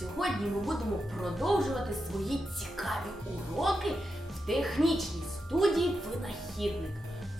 сьогодні ми будемо продовжувати свої цікаві уроки в технічній студії винахідник.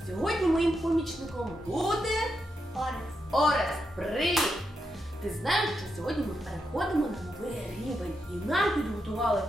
Сьогодні моїм помічником буде Орес. Орес. Привіт! Ти знаєш, що сьогодні ми переходимо на новий рівень і нам підготували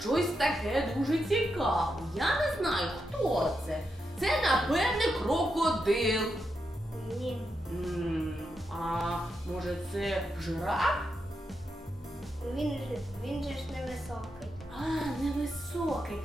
щось таке дуже цікаве. Я не знаю, хто це. Це, напевне, крокодил. Ні. М, А може це жираф? Він, ж- він же ж невисокий. А, невисокий.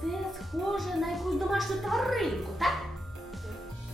То це схоже на якусь домашню тваринку, так?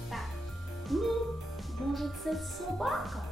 Так. Ну, може, це собака?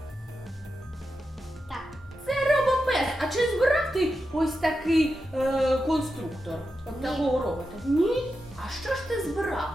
Так. Це робопес. А чи збирав ти ось такий е, конструктор? От Ні. такого робота? Ні. А що ж ти збирав?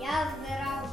Я збирав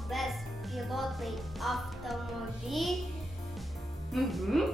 безпілотний автомобіль Угу.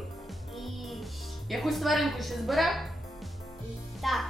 і Якусь тваринку ще збирав? так.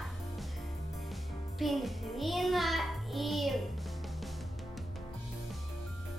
Пінгвіна і.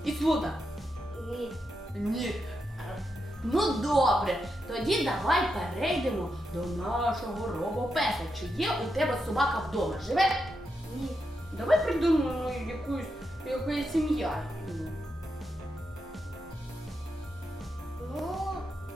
І слона? і Ні. Ну добре, тоді давай перейдемо до нашого робопеса. Чи є у тебе собака вдома? Живе? ні. Давай придумаємо якусь якусь ім'я. Ну,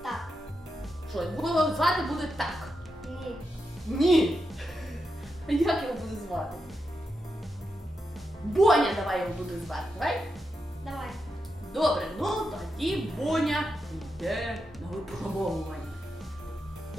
так. Що, його звати буде так? Ні. Ні. А як його буде звати? Боня давай його буде звати. Давай? Давай. Добре, ну тоді Боня йде на випробовування.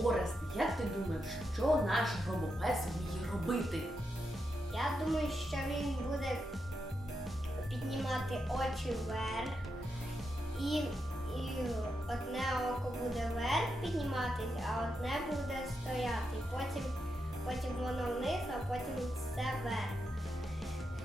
Орест, як ти думаєш, що наш робопес вміє робити? Я думаю, що він буде піднімати очі вверх, і, і одне око буде вверх підніматись, а одне буде стояти. Потім, потім воно вниз, а потім все вверх.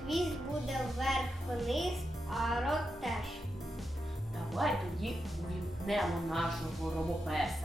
Хвіст буде вверх-вниз, а рот теж. Давай тоді увімкнемо нашого робопеса.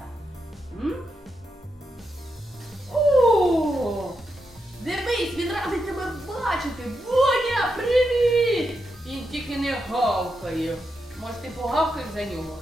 Може, ти погавкаєш за нього?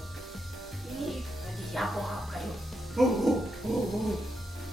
Ні. Тоді я погавкаю.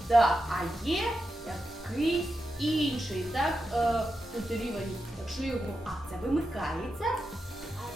Так, а є якийсь інший, так, е, тут рівень, якщо його, а це вимикається,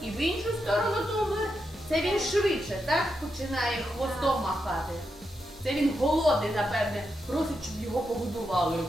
і в іншу сторону то це він швидше, так, починає хвостом махати. Це він голодний, напевне, просить, щоб його погодували.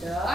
Так,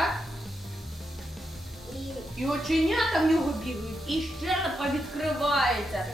І оченята в нього бігають, і щелепа відкривається.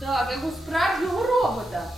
Так, як у справжнього робота.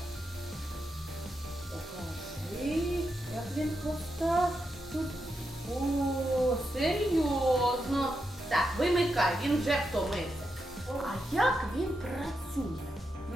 Покажи, як він хвоста тут. О, серйозно. Так, вимикай, він вже втомився. А як він працює?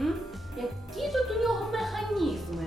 М? Які тут у нього механізми?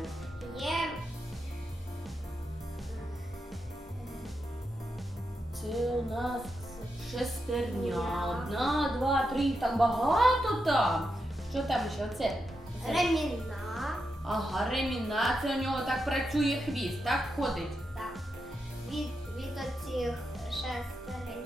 є Це у нас шестерня. Одна, два, три, там багато там. Що там ще? Оце? Ремінна. Ага, реміна, це у нього так працює хвіст, так ходить. Так. Від, від оцих шестерень.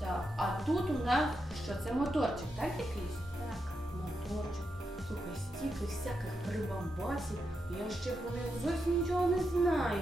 Так, а тут у нас що це моторчик, так якийсь? Так. Моторчик. Слухай, стільки всяких прибамбасів, я ще про них зовсім нічого не знаю.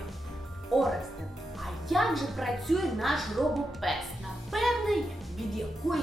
Оресте, а як же працює наш робопес?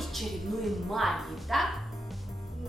Якоїсь чарівної магії, так?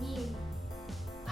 Ні.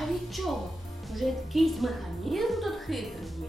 А від чого? Може, якийсь механізм тут хитрий є?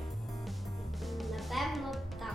Напевно, так.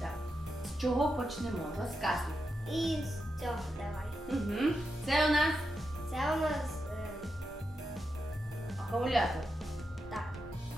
Так. З чого почнемо? Розказуй. І з цього давай. Угу. Це у нас Це у нас е, акумулятор. так.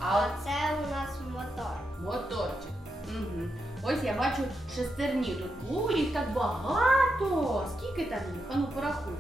А А це у нас мотор. моторчик. Угу. Ось я бачу шестерні тут. О, їх так багато. Скільки там їх? Ану порахуй.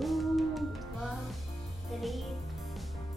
Один, два, три,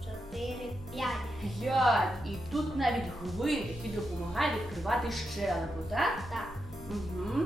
чотири, п'ять. П'ять. І тут навіть гвинт, який допомагає відкривати щелепу, так? Так. Угу.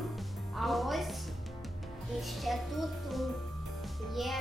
А ось і ще тут є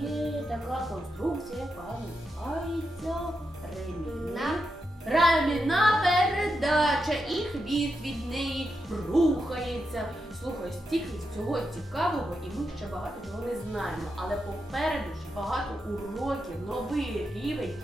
Є така конструкція, яка всього цікавого, і ми ще багато чого не знаємо. Але попереду ж багато уроків, новий рівень.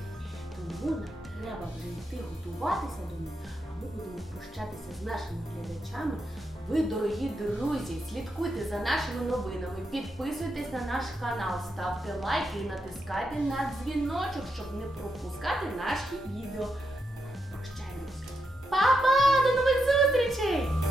Тому нам треба вже йти готуватися до них, а ми будемо прощатися з нашими глядачами. Ви, дорогі друзі, слідкуйте за нашими новинами, підписуйтесь на наш канал, ставте лайки і натискайте на дзвіночок, щоб не пропускати наші відео. Прощаємось. Па-па! До нових зустрічей!